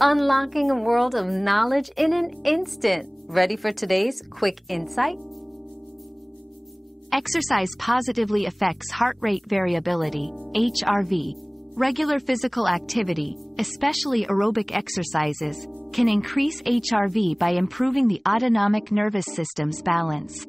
unlocking a world of knowledge in an instant. Ready for today's quick insight? Exercise positively affects heart rate variability, HRV. Regular physical activity, especially aerobic exercises, can increase HRV by improving the autonomic nervous system's balance.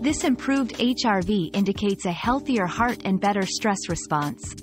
This improved HRV indicates a healthier heart and better stress response.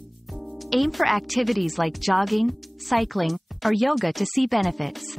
Aim for activities like jogging, cycling, or yoga to see benefits.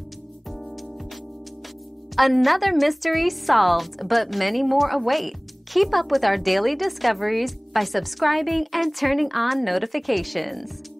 Another mystery solved, but many more await. Keep up with our daily discoveries by subscribing and turning on notifications.